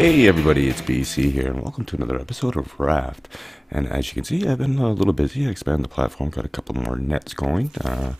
Hey everybody, it's BC here, and welcome to another episode of Raft. And as you can see, I've been a little busy. I expanded the platform, got a couple more nets going. Uh,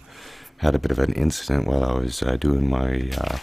had a bit of an incident while I was uh, doing my uh,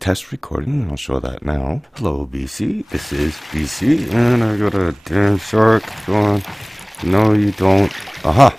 test recording. and I'll show that now. Hello, BC. This is BC, and I got a damn shark. going. No, you don't. Aha!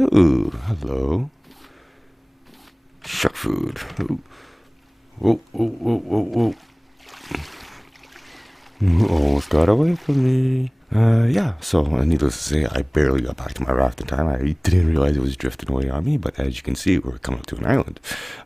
Oh, hello. Shark food. Whoa, whoa, whoa, whoa, whoa. Almost got away from me. Uh, yeah, so uh, needless to say, I barely got back to my raft in time. I didn't realize it was drifting away on me, but as you can see, we're coming up to an island.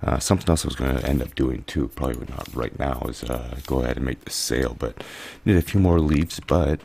Uh, something else I was going to end up doing too, probably not right now, is uh, go ahead and make the sail, but need a few more leaves, but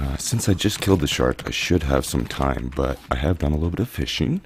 uh, since I just killed the shark, I should have some time, but I have done a little bit of fishing.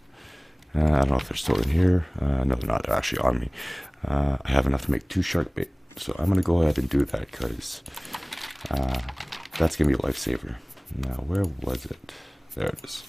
Uh, I don't know if they're still in here. Uh, no, they're not. They're actually on me. Uh, I have enough to make two shark bait, so I'm going to go ahead and do that because uh, that's going to be a lifesaver. Now, where was it? There it is.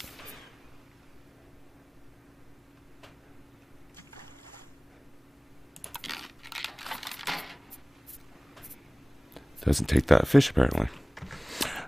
Doesn't take that fish apparently.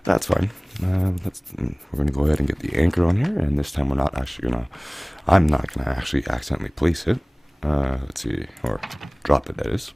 That's fine. Uh, let's, we're going to go ahead and get the anchor on here, and this time we're not actually going to, I'm not going to actually accidentally place it. Uh, let's see, or drop it, that is.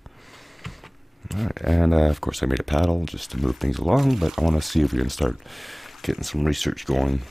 Alright, and uh, of course I made a paddle just to move things along, but I want to see if we can start getting some research going.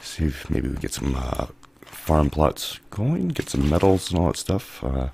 See if maybe we get some uh, farm plots going, get some metals and all that stuff. Uh,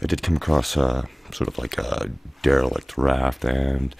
I did come across uh, sort of like a derelict raft, and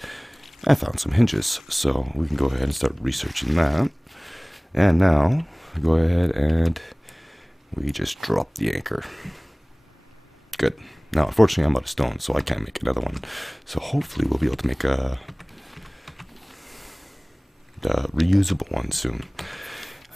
I found some hinges, so we can go ahead and start researching that. And now, go ahead and we just drop the anchor. Good. Now, unfortunately, I'm out of stone, so I can't make another one. So hopefully we'll be able to make a the reusable one soon.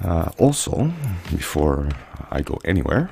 Uh, also, before I go anywhere,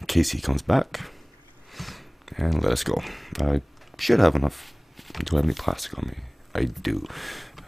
in case he comes back, and let us go. I should have enough do I have any plastic on me? I do.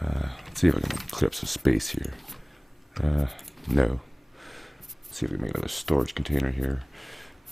Uh, let's see if I can clear up some space here. Uh, no. Let's see if we can make another storage container here.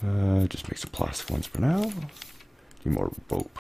Uh, just make some plastic ones for now. Need more rope.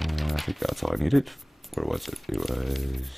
Uh, I think that's all I needed. Where was it? It was...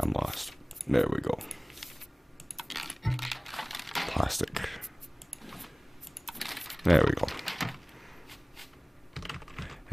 I'm lost. There we go. Plastic. There we go.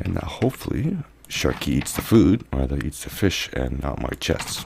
And now hopefully Sharky eats the food, or rather eats the fish and not my chests.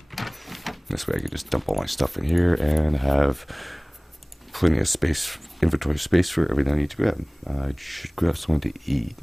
This way I can just dump all my stuff in here and have plenty of space, inventory space for everything I need to grab. I should grab something to eat.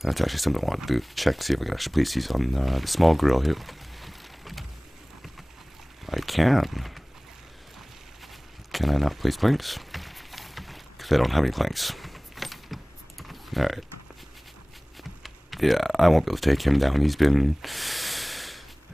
That's actually something I want to do. Check, see if I can actually place these on uh, the small grill here. I can. Can I not place planks? Because I don't have any planks. Alright yeah, I won't be able to take him down. He's been,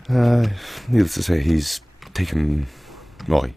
uh, needless to say, he's taken, well,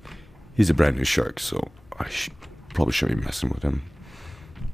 he's a brand new shark, so I sh probably shouldn't be messing with him.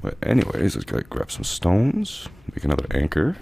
But anyways, let's go grab some stones, make another anchor.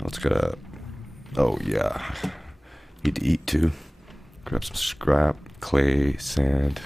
Let's get a, oh yeah, need to eat too. Grab some scrap, clay, sand.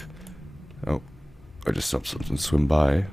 Oh, I just saw something swim by.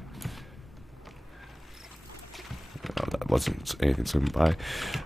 Oh, that wasn't anything swimming by.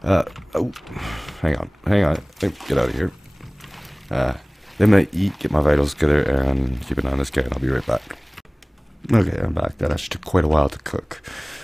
Uh, oh, hang on, hang on. Get out of here. Uh, I'm gonna eat, get my vitals together, and keep an eye on this guy, and I'll be right back. Okay, I'm back. That actually took quite a while to cook.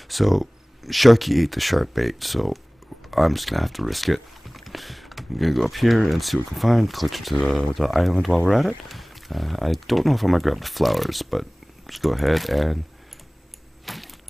So, Sharky ate the shark bait, so I'm just gonna have to risk it. I'm gonna go up here and see what we can find, closer to the, the island while we're at it. Uh, I don't know if I'm gonna grab the flowers, but just go ahead and.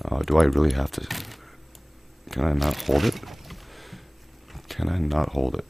Uh, do I really have to can I not hold it? Can I not hold it?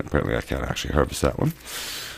Apparently I can't actually harvest that one.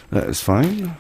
That is fine.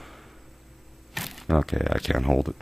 Okay, I can't hold it.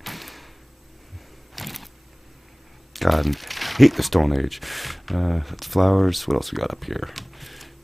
God, I hate the Stone Age. Uh, that's flowers. What else we got up here?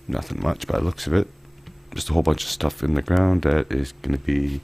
Nothing much by the looks of it. Just a whole bunch of stuff in the ground that is going to be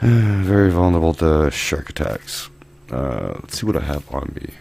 uh, very vulnerable to shark attacks. Uh, let's see what I have on me.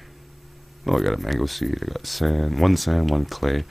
Oh, I got a mango seed. I got sand, one sand, one clay.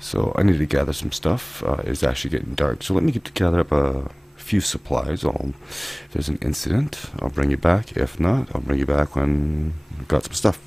So I need to gather some stuff. Uh, it's actually getting dark. So let me get to gather up a few supplies. I'll, if there's an incident, I'll bring you back. If not, I'll bring you back when I've got some stuff.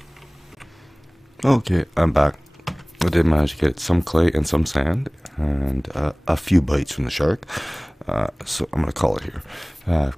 Okay, I'm back. I did manage to get some clay and some sand and uh, a few bites from the shark. Uh, so I'm going to call it here.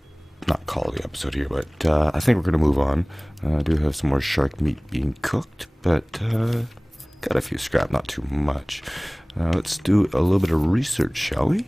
Uh, not call the episode here, but uh, I think we're going to move on. Uh, I do have some more shark meat being cooked, but uh, got a few scrap, not too much. let's do a little bit of research, shall we?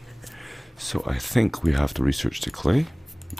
So I think we have to research the clay.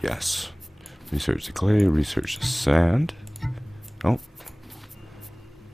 Yes. Research the clay, research the sand. Oh.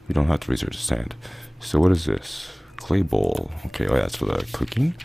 We don't have to research the sand. So what is this? Clay bowl. Okay, oh, that's for the cooking.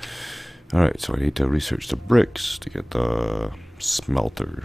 Alright, so I need to research the bricks to get the smelter.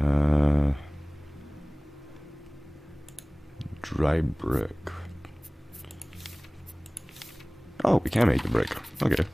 Uh, dry brick. Oh, we can make the brick. Okay.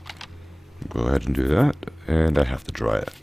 Go ahead and do that. And I have to dry it.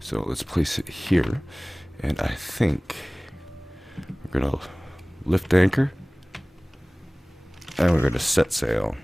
So let's place it here. And I think we're gonna lift anchor. And we're gonna set sail.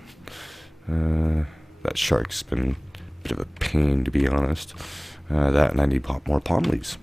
Uh, that shark's been a bit of a pain to be honest uh, that and I need more palm leaves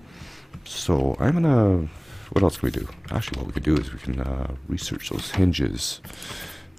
so I'm gonna what else can we do actually what we could do is we can uh, research those hinges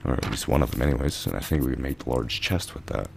or at least one of them anyways and I think we can make the large chest with that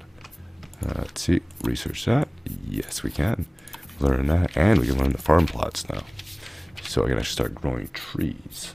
uh, let's see, research that. Yes, we can. Learn that, and we can learn the farm plots now. So I can actually start growing trees.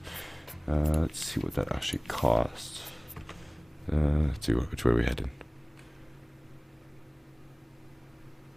Uh, let's see what that actually costs. Uh, let's see which way we headed.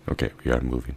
Okay, we are moving.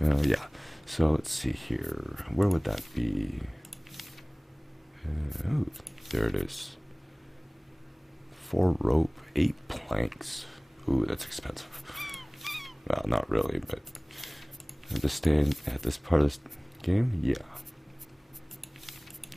Uh, yeah. So let's see here. Where would that be? Uh, oh, there it is. Four rope, eight planks. Ooh, that's expensive. Well, not really, but at this stand at this part of this game, yeah.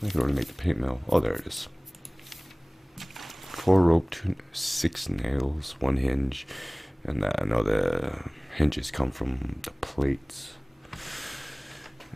I can already make the paint mill. Oh, there it is. Four rope, two, six nails, one hinge, and I know the hinges come from the plates.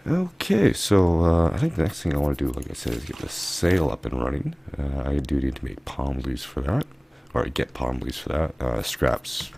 Okay, so uh, I think the next thing I want to do, like I said, is get the sail up and running. Uh, I do need to make palm leaves for that or get palm leaves for that. Uh, scraps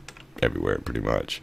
everywhere, pretty much.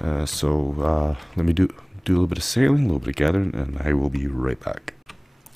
Uh, so uh, let me do do a little bit of sailing, a little bit of gathering, and I will be right back.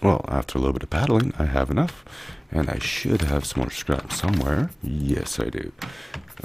Well, after a little bit of paddling, I have enough, and I should have some more scraps somewhere. Yes, I do.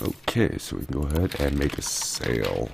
Okay, so we can go ahead and make a sail.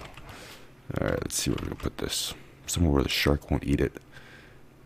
Alright, let's see where we're going to put this. Somewhere where the shark won't eat it.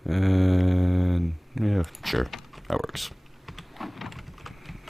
And, yeah, sure, that works.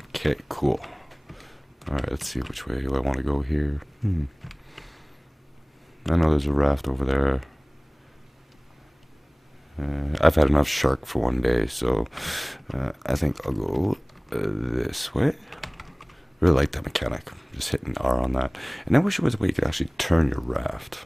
Okay, cool. Alright, let's see which way do I want to go here. Hmm. I know there's a raft over there. Uh, I've had enough shark for one day, so uh, I think I'll go uh, this way. Really like that mechanic, just hitting R on that. And I wish there was a way you could actually turn your raft.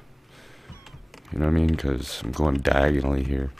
You know what I mean? Because I'm going diagonally here.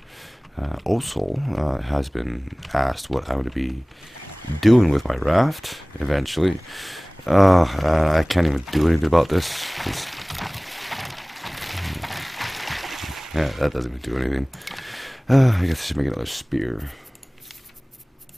Uh, Osel uh, has been asked what I'm going to be doing with my raft eventually. Uh, I can't even do anything about this. Yeah, that doesn't even do anything. Uh, I guess I should make another spear.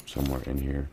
Somewhere in here.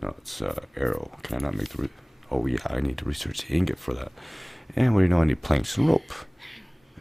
No, it's uh, arrow. Can I not make the... oh, yeah, I need to research the ingot for that. And what do you know, I need planks and rope.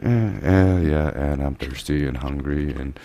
Uh, uh, yeah, and I'm thirsty and hungry and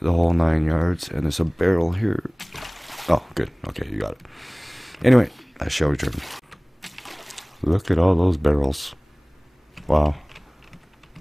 the whole nine yards. And there's a barrel here. Oh, good. Okay, you got it. Anyway, I shall return. Look at all those barrels. Wow.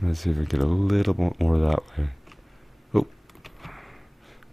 Let's see if we get a little bit more that way. Oh.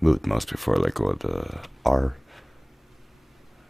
Move the mouse before I let go of the R.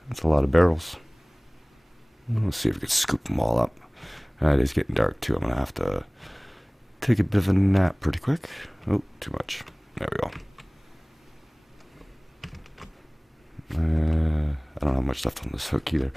That's a lot of barrels. Let's see if we can scoop them all up. Uh, it is getting dark too. I'm going to have to take a bit of a nap pretty quick. Oh, too much. There we go. Uh, I don't have much left on this hook either.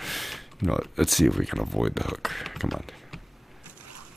You know, let's see if we can avoid the hook. Come on.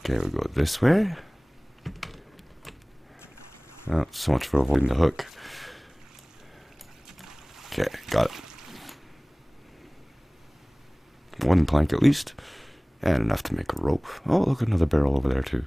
Okay, we go this way. Oh, so much for avoiding the hook. Okay, got it. One plank at least. And enough to make a rope. Oh, look, another barrel over there too.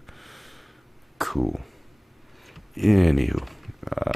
Cool. Anywho, uh,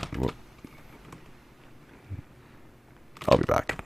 I'll be back.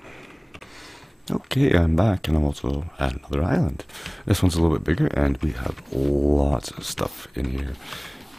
Okay, I'm back, and I'm also at another island. This one's a little bit bigger, and we have lots of stuff in here.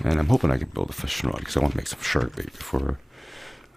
And I'm hoping I can build a fishing rod, because I want to make some shark bait before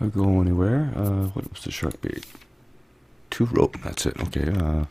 I go anywhere. Uh, what was the shark bait? Two rope, that's it. Okay, uh,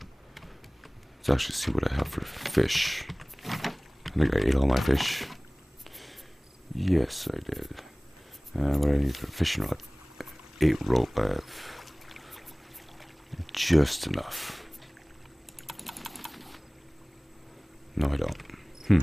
let's actually see what I have for fish. I think I ate all my fish. Yes, I did. Uh, what do I need for fishing rod? Eight rope. I have just enough. No, I don't. Hmm.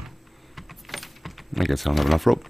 I guess I don't have enough rope.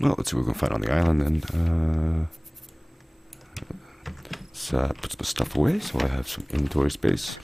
Well, let's see what we can find on the island then. Uh, let's uh, put some stuff away so I have some inventory space.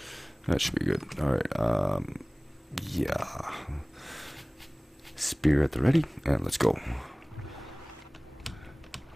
That should be good. Alright, um, yeah. Spear at the ready, and let's go.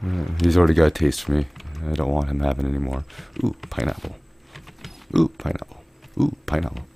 Uh, he's already got a taste for me. I don't want him having any more. Ooh, pineapple. Ooh, pineapple. Ooh, pineapple.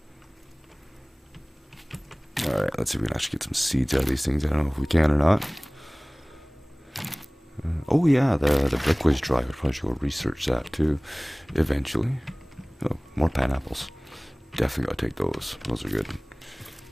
Alright, let's see if we can actually get some seeds out of these things. I don't know if we can or not. Uh, oh yeah, the, the brick was dry. I'd probably should go research that too, eventually. Oh, more pineapples. Definitely gotta take those. Those are good.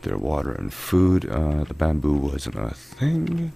Their water and food. Uh, the bamboo wasn't a thing.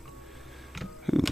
Ooh,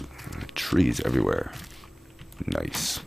trees everywhere. Nice.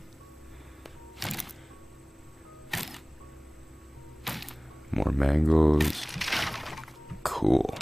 More mangoes. Cool.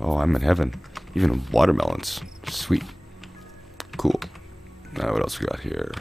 Oh, I'm in heaven. Even watermelons. Sweet. Cool. Now, what else we got here?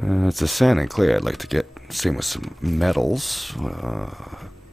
Uh, it's a sand and clay I'd like to get. Same with some metals. Uh,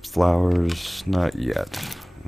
flowers, not yet.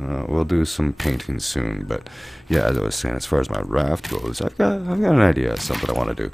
Uh, we'll do some painting soon, but yeah, as I was saying, as far as my raft goes, I've got I've got an idea of something I want to do.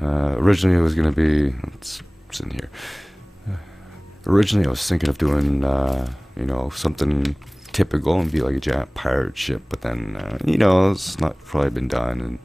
Uh, originally, it was going to be it's, it's in here. Originally, I was thinking of doing uh, you know something typical and be like a giant pirate ship, but then uh, you know it's not probably been done and.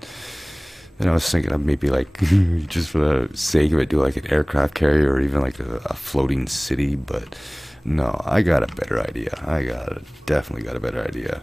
Then I was thinking of maybe like just for the sake of it, do like an aircraft carrier or even like a, a floating city, but no, I got a better idea. I got a, definitely got a better idea.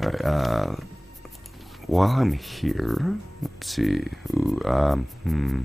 All right. Uh, while I'm here, let's see. Ooh, um, hmm.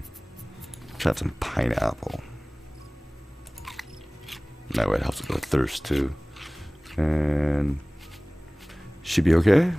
Let's have some pineapple. That way it helps with the thirst too. And should be okay.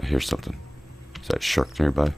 I hear something. Is that shark nearby?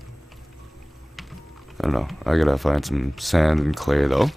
I don't know. I gotta find some sand and clay though.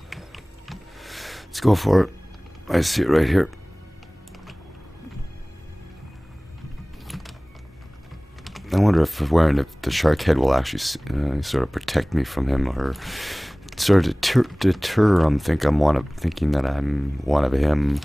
Let's go for it. I see it right here. I wonder if wearing the, the shark head will actually uh, sort of protect me from him, or sort of deter, deter him. Think I'm one of thinking that I'm one of him.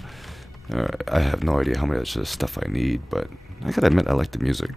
Uh, I have no idea how much of the stuff I need, but I gotta admit I like the music.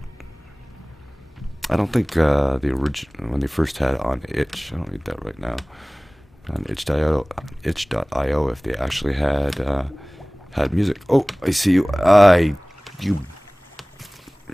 I don't think uh, the original when they first had on itch. I don't need that right now on itch.io, itch.io if they actually had uh, had music. Oh, I see you. I you.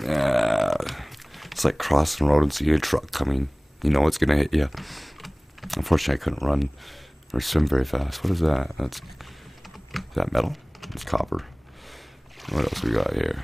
Uh, it's like crossing road and seeing a truck coming. You know it's gonna hit you. Unfortunately, I couldn't run or swim very fast. What is that? That's is that metal? It's copper. What else we got here?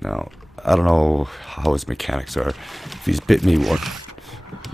Now I don't know how his mechanics are. If he's bit me, what?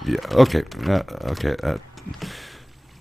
Yeah. Okay. Uh, okay. Uh,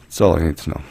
that's all I need to know.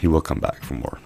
He will come back for more.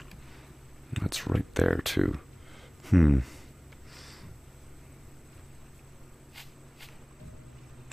That's right there, too. Hmm.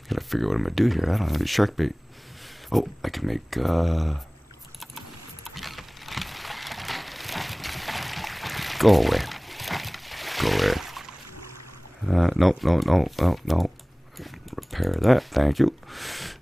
Gotta figure what I'm gonna do here. I don't have any shark bait. Oh, I can make, uh... Go away. Go away. Uh, no, no, no, no, no. Repair that. Thank you.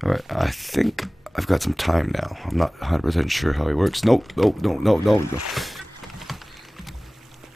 Alright, I think I've got some time now. I'm not 100% sure how he works. No, no, no, no, no, no.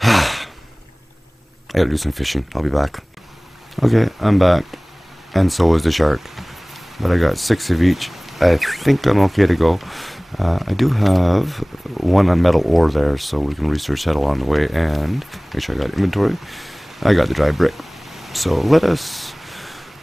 I gotta do some fishing. I'll be back. Okay, I'm back. And so is the shark. But I got six of each. I think I'm okay to go. Uh, I do have one on metal ore there, so we can research that along the way and make sure I got inventory. I got the dry brick. So let us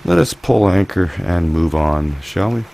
let us pull anchor and move on, shall we?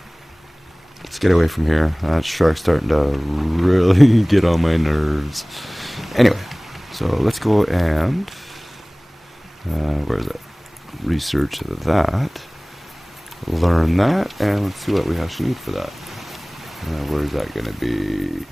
Let's get away from here. That shark's starting to really get on my nerves. Anyway, so let's go and uh, where is it? Research that, learn that, and let's see what we actually need for that. Uh, where is that going to be?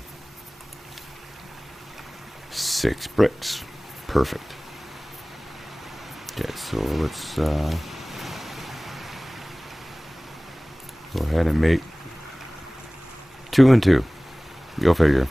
Six bricks. Perfect. Okay, so let's uh, go ahead and make two and two. Go figure.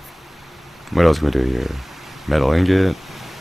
What else can we do here? Metal ingot,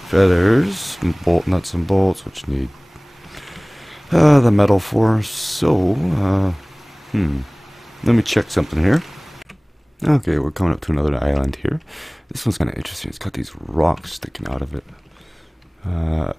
feathers, bolt nuts and bolts, which need uh, the metal for. So, uh, hmm. Let me check something here. Okay, we're coming up to another island here. This one's kind of interesting. It's got these rocks sticking out of it. Uh,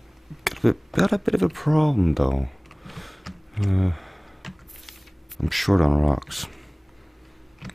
got a bit, got a bit of a problem though. Uh, I'm short on rocks.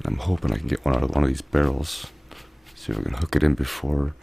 I'm hoping I can get one out of one of these barrels. See if I can hook it in before.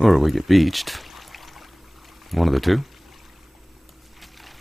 Or we get beached. One of the two.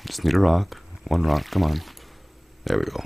Just need a rock. One rock. Come on. There we go.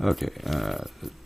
Okay. Uh,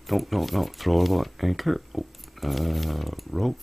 don't, don't, don't. Throwable anchor. Oh, uh, rope.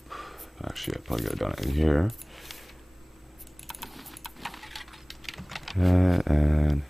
Actually, I probably have done it in here. Uh, and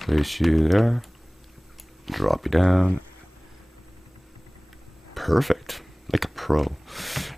place you there. Drop you down. Perfect. Like a pro.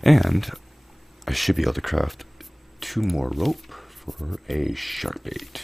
And I should be able to craft two more rope for a shark bait.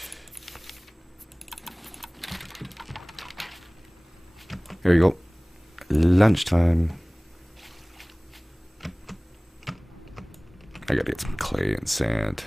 There you go. Lunchtime. I gotta get some clay and sand.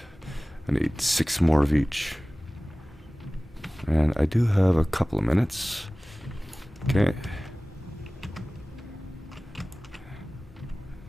I need six more of each. And I do have a couple of minutes. Okay.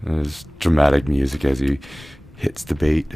There's dramatic music as he hits the bait.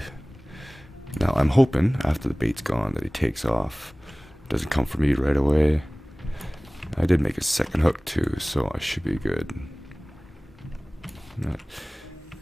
Now I'm hoping after the bait's gone that he takes off. Doesn't come for me right away. I did make a second hook too, so I should be good.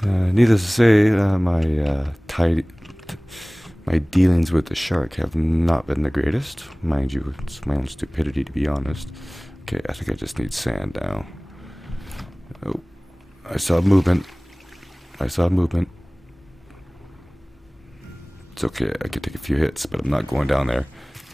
Uh, needless to say, uh, my uh, my dealings with the shark have not been the greatest. Mind you, it's my own stupidity to be honest. Okay, I think I just need sand now. Oh, I saw movement. I saw movement. It's okay, I can take a few hits, but I'm not going down there.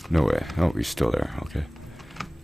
No way. Oh, he's still there. Okay.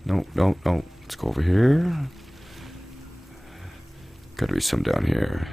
No, no, no. Let's go over here. Gotta be some down here.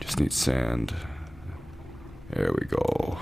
Just need sand. There we go.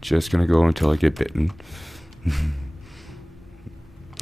Just gonna go until I get bitten.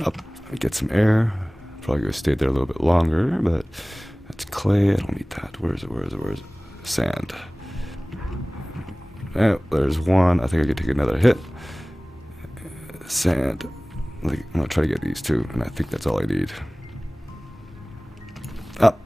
Up, get some air. Probably gonna stay there a little bit longer, but that's clay. I don't need that. Where is it? Where is it? Where is it? Sand. Oh, there's one. I think I could take another hit sand. Like, I'm gonna try to get these two, and I think that's all I need. Up.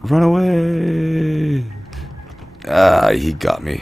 Run away! Ah, he got me.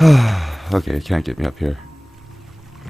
okay, he can't get me up here.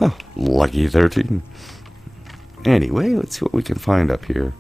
Oh, lucky 13. Anyway, let's see what we can find up here.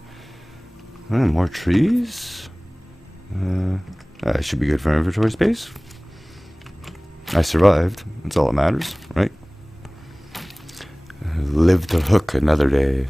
Uh, more trees. Uh, that should be good for inventory space. I survived. That's all that matters, right? Live to hook another day.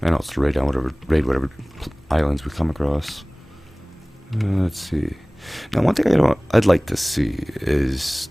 And also raid down whatever raid whatever islands we come across. Uh, let's see. Now, one thing I don't I'd like to see is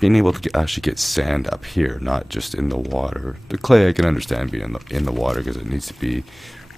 being able to actually get sand up here, not just in the water. The clay I can understand being in the in the water because it needs to be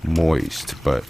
moist, but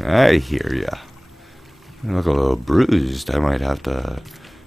I hear ya. You look a little bruised. I might have to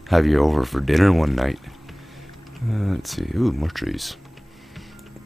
have you over for dinner one night. Uh, let's see. Ooh, more trees.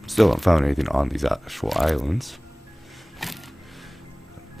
Still haven't found anything on these actual islands.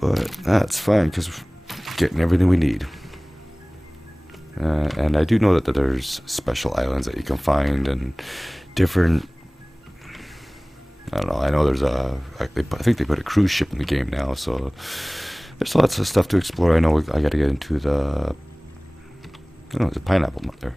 But that's fine, because we're getting everything we need. Uh, and I do know that, that there's special islands that you can find and different... I don't know, I know there's a... I, I think they put a cruise ship in the game now, so there's lots of stuff to explore. I know I got to get into the. Oh, there's a pineapple nut there.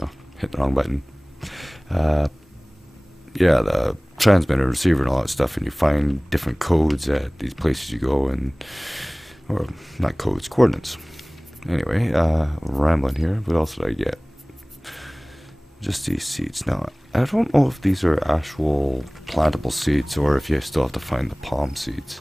Oh, hit the wrong button. Uh, yeah, the transmitter, receiver, and all that stuff, and you find different codes at these places you go, and or not codes, coordinates. Anyway, uh, rambling here. What else did I get? Just these seeds. Now, I don't know if these are actual plantable seeds or if you still have to find the palm seeds.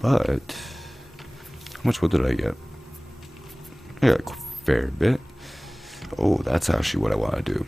But, how much wood did I get? I got a fair bit. Oh, that's actually what I want to do.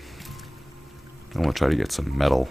I want to try to get some metal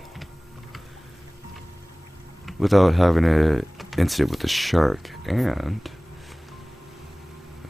without having an incident with the shark. And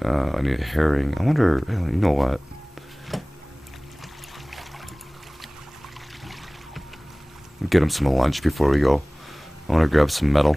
uh, I need a herring. I wonder, you know what? Get him some lunch before we go. I want to grab some metal.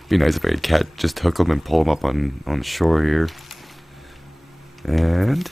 Be nice if I could catch, just hook him and pull him up on on shore here. And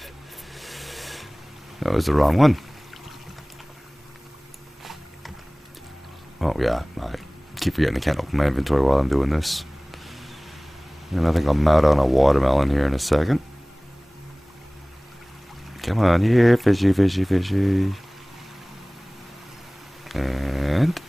that was the wrong one. Oh yeah, I keep forgetting I can't open my inventory while I'm doing this. And I think I'll mount on a watermelon here in a second. Come on here, fishy, fishy, fishy. And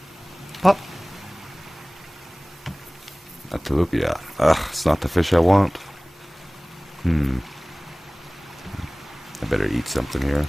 pop. A tilapia. Ugh, it's not the fish I want. Hmm. I better eat something here.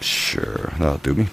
Sure, that'll do me.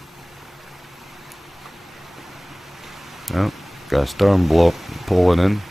Oh, got a storm blow pulling in.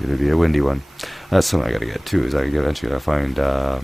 Gonna be a windy one. That's something I gotta get too. Is I eventually gotta find uh,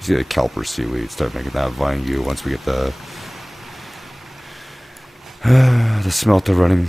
see the kelp or seaweed. Start making that vine vine once we get the uh, the smelter running.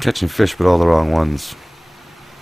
Catching fish, but all the wrong ones.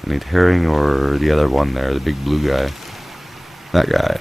I need herring or the other one there, the big blue guy. That guy.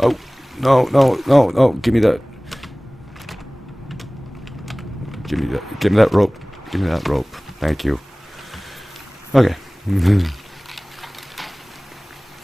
Oh, no, no, no, no. Give me that. Give me that. Give me that rope. Give me that rope. Thank you. Okay.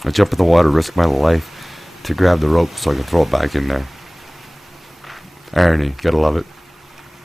I jump in the water, risk my life to grab the rope so I can throw it back in there. Irony. Gotta love it.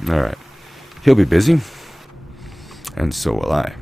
Alright. He'll be busy. And so will I.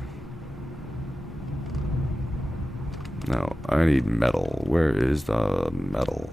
Now, I need metal. Where is the metal?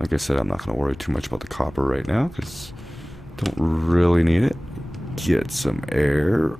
Like I said, I'm not going to worry too much about the copper right now, because don't really need it. Get some air.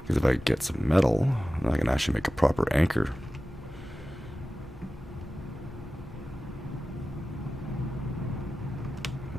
Because if I get some metal, I can actually make a proper anchor.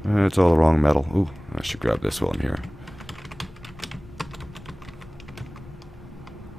Eh, it's all the wrong metal. Ooh, I should grab this while I'm here.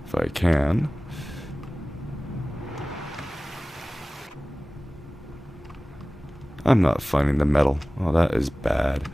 If I can. I'm not finding the metal. Oh, that is bad.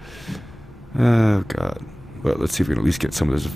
Oh, God. Well, let's see if we can at least get some of this,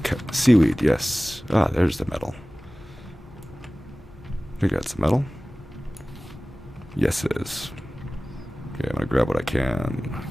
this seaweed. Yes. Ah, there's the metal. We got some metal. Yes, it is. Okay, I'm gonna grab what I can.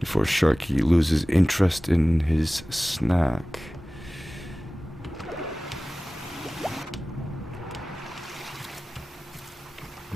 Before Sharky loses interest in his snack.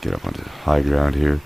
Get up onto high ground here.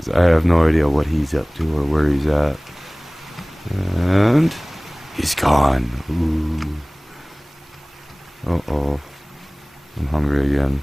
Because I have no idea what he's up to or where he's at. And he's gone. Ooh. Uh oh. I'm hungry again.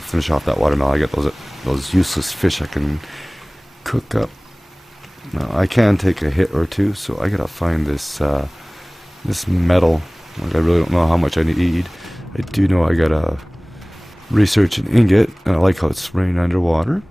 Finish off that watermelon. I get those those useless fish I can cook up. Now I can take a hit or two, so I gotta find this uh, this metal. Like I really don't know how much I need. I do know I gotta research an ingot, and I like how it's raining underwater.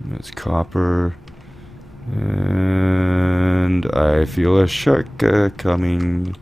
There's copper, and I feel a shark uh, coming.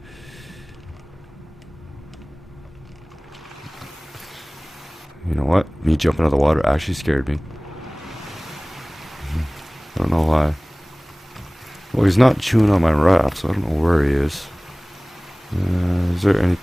You know what? Me jumping out of the water actually scared me. I don't know why. Well, he's not chewing on my wrap, so I don't know where he is. Uh, is there any...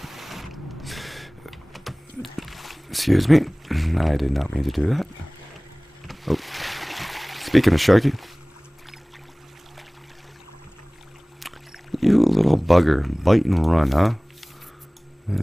Excuse me. I did not mean to do that. Oh. Speaking of Sharky. You little bugger. Bite and run, huh?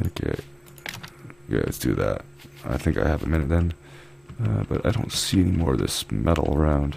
Okay. Yeah, let's do that. I think I have a minute then. Uh, but I don't see any more of this metal around.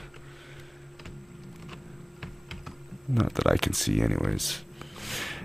Not that I can see anyways.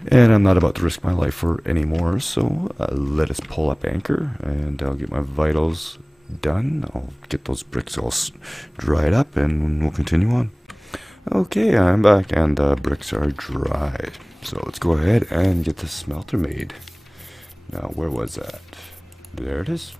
And I'm not about to risk my life for any more, so uh, let us pull up anchor, and I'll get my vitals done. I'll get those bricks all dried up and we'll continue on. Okay, I'm back and the bricks are dry. So let's go ahead and get the smelter made. Now, where was that? There it is.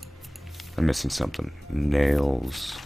I'm missing something. Nails.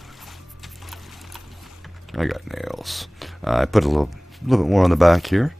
I got nails. Uh, I put a little, little bit more on the back here,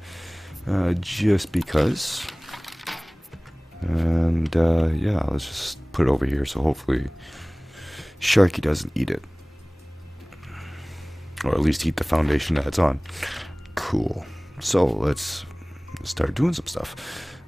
uh, just because. And uh, yeah, let's just put it over here so hopefully Sharky doesn't eat it. Or at least eat the foundation that it's on. Cool. So let's start doing some stuff.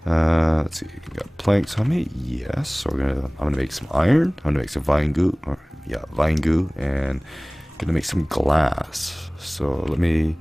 Uh, let's see, we got planks on me. Yes, so we're gonna. I'm gonna make some iron. I'm gonna make some vine goo, or yeah, vine goo, and gonna make some glass. So let me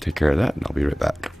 take care of that, and I'll be right back.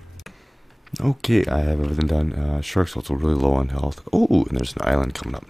Okay, I have everything done. Uh, Shark's also really low on health. Oh, and there's an island coming up.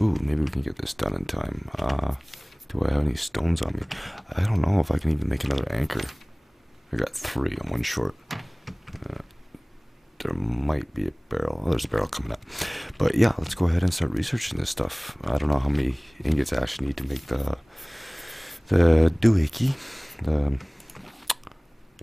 Ooh, maybe we can get this done in time. Uh, do I have any stones on me? I don't know if I can even make another anchor. I got three. I'm one short. Uh, there might be a barrel. Oh, there's a barrel coming up. But yeah, let's go ahead and start researching this stuff. I don't know how many ingots I actually need to make the the doohickey, the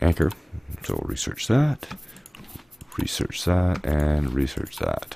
anchor. So we'll research that, research that, and research that.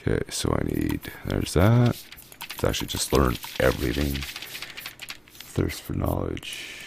Okay, so I need, there's that. Let's actually just learn everything. Thirst for knowledge.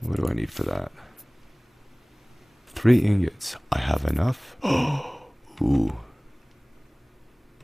What do I need for that? Three ingots. I have enough. Ooh.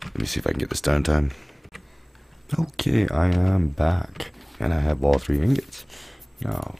Let me see if I can get this done in time. Okay, I am back. And I have all three ingots. Now,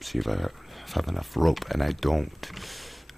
see if I have, I have enough rope. And I don't.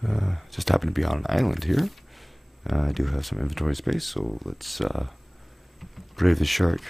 Uh, just happen to be on an island here. Uh, I do have some inventory space, so let's uh, brave the shark.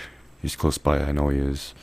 He's close by, I know he is.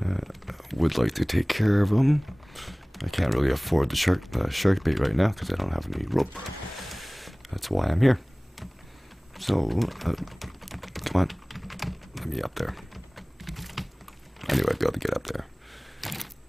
Uh, would like to take care of him. I can't really afford the shark uh, shark bait right now because I don't have any rope. That's why I'm here. So, uh, come on, let me up there. I knew I'd be able to get up there.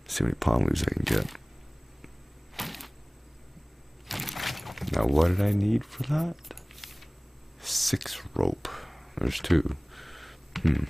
See how many palm leaves I can get. Now, what did I need for that? Six rope. There's two. Hmm.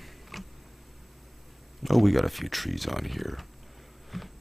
Oh, we got a few trees on here.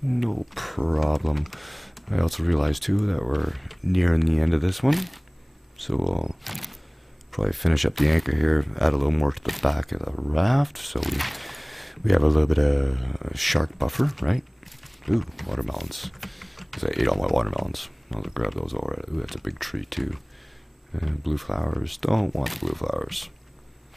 No problem. I also realized too that we're nearing the end of this one. So we'll probably finish up the anchor here, add a little more to the back of the raft so we we have a little bit of shark buffer, right? Ooh, watermelons. Because I ate all my watermelons. I'll grab those already. Ooh, that's a big tree too. And blue flowers. Don't want the blue flowers.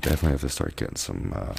Definitely have to start getting some uh,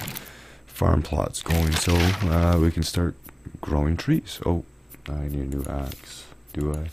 farm plots going so uh, we can start growing trees. Oh, I need a new axe. Do I?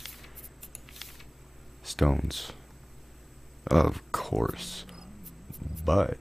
Stones. Of course. But.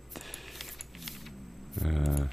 Uh,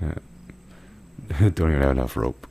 yeah. don't even have enough rope.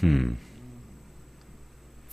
Hmm.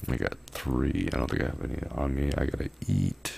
I got three. I don't think I have any on me. I gotta eat.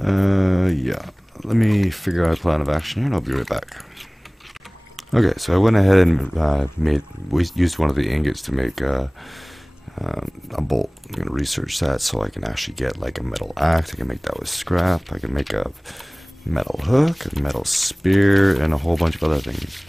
Uh, yeah. Let me figure out a plan of action here and I'll be right back. Okay, so I went ahead and uh, made used one of the ingots to make uh, uh, a bolt. I'm gonna research that so I can actually get like a metal axe. I can make that with scrap. I can make a metal hook, a metal spear, and a whole bunch of other things.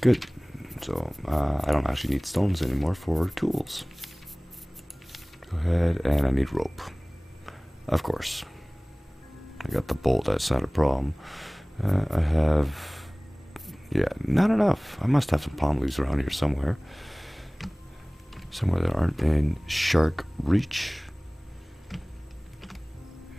Good. So uh, I don't actually need stones anymore for tools. Ahead, and I need rope. Of course. I got the bolt, that's not a problem. Uh, I have, yeah, not enough. I must have some palm leaves around here somewhere. Somewhere that aren't in shark reach.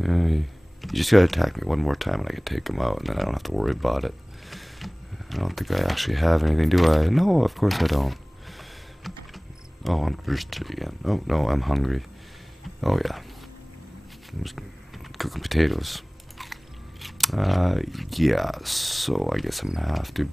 Uh, you just gotta attack me one more time and I can take him out and then I don't have to worry about it. I don't think I actually have anything, do I? No, of course I don't. Oh, I'm thirsty again. Oh, no, I'm hungry. Oh, yeah. I'm just cooking potatoes. Uh, yeah, so I guess I'm gonna have to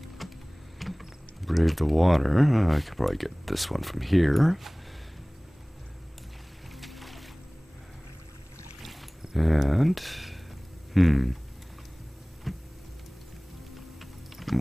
brave the water. I could probably get this one from here. And, hmm.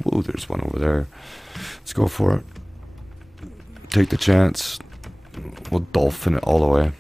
Whoa, there's one over there. Let's go for it. Take the chance. We'll dolphin it all the way.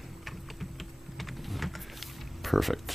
Perfect.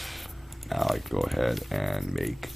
Now I can go ahead and make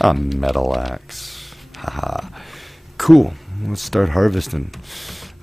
a metal axe. Haha. Cool. Let's start harvesting.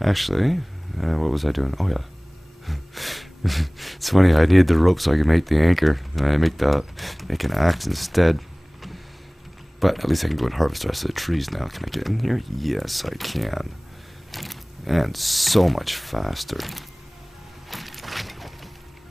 Actually, uh, what was I doing? Oh yeah. it's funny. I need the rope so I can make the anchor, and I make the make an axe instead. But at least I can go and harvest the rest of the trees now. Can I get in here? Yes, I can. And so much faster.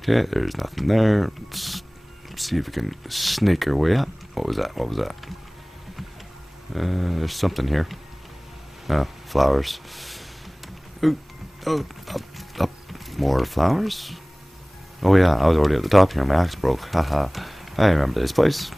Okay, there's nothing there. Let's see if we can snake our way up. What was that? What was that? Uh, there's something here. Oh, flowers. Ooh, oh, up, up. More flowers? Oh yeah, I was already at the top here. My axe broke. Haha. I remember this place.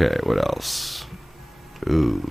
Okay, what else? Ooh.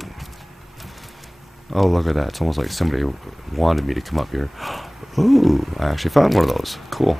Oh, look at that. It's almost like somebody wanted me to come up here. Ooh, I actually found one of those. Cool.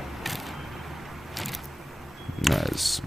That is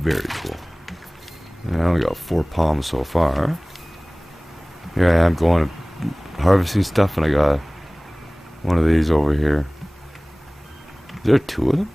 very cool. I only got four palms so far. Here I am going to harvesting stuff and I got one of these over here. Is there two of them?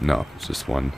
No, it's just one.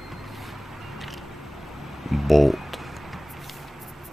Bolt.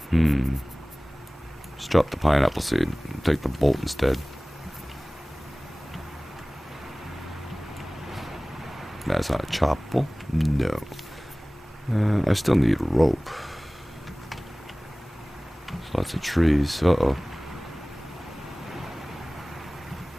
Hmm. Just drop the pineapple seed. Take the bolt instead. That's not a choppable. No. Uh, I still need rope. There's lots of trees. Uh-oh.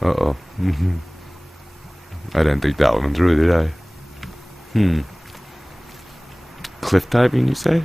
Uh-oh. I didn't think that one through, did I? Hmm. Cliff diving, you say?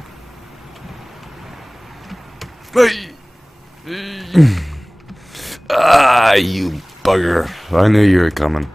ah, you bugger. I knew you were coming.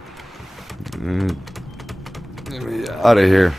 Get me out of here.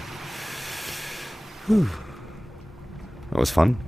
Whew. That was fun.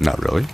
Not really.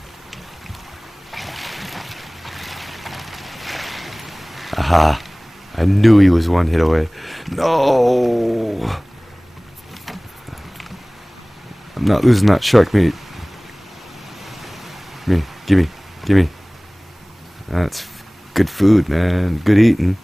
Aha. I knew he was one hit away. No! Not losing that shark meat. Me, gimme, gimme. That's good food, man. Good eating.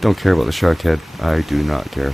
Don't care about the shark head. I do not care.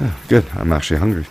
Ah, good. I'm actually hungry.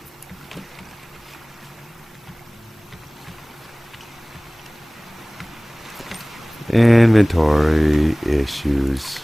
Inventory issues.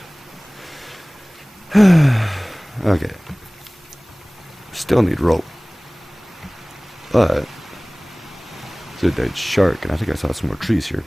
okay. Still need rope. But it's a dead shark, and I think I saw some more trees here.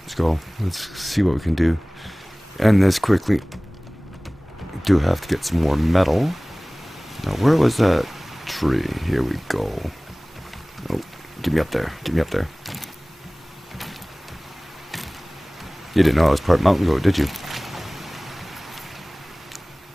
Let's go. Let's see what we can do. End this quickly. Do have to get some more metal. Now, where was that tree? Here we go. Oh, get me up there. Get me up there. You didn't know I was part mountain goat, did you?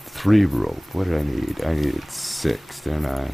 Three rope. What did I need? I needed six, didn't I?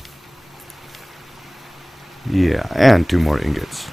Yeah, and two more ingots.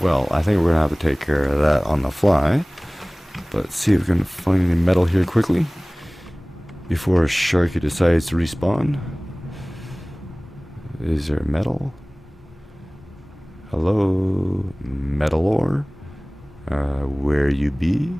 Well, I think we're going to have to take care of that on the fly. But see if we can find any metal here quickly. Before a Sharky decides to respawn. Is there metal? Hello? Metal ore? Uh, where you be?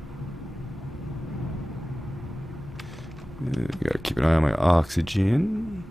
Uh, gotta keep an eye on my oxygen.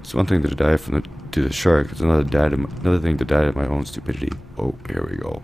It's one thing to die from the to the shark. It's another die to my, another thing to die to my own stupidity. Oh, here we go.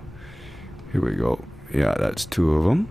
Here we go. Yeah, that's two of them.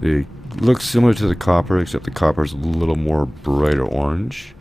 They look similar to the copper, except the copper is a little more brighter orange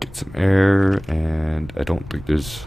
Get some air, and I don't think there's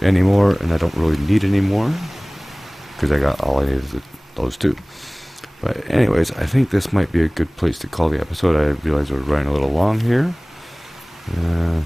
any more, and I don't really need any more, because I got all I need is those two. But anyways, I think this might be a good place to call the episode. I realize we're running a little long here. Uh,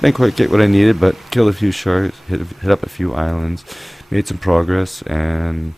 didn't quite get what I needed, but killed a few sharks, hit, hit up a few islands, made some progress, and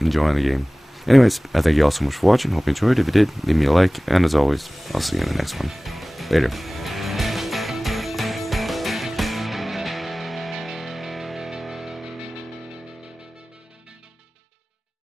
enjoying the game. Anyways, I thank you all so much for watching. Hope you enjoyed. If you did, leave me a like, and as always, I'll see you in the next one. Later.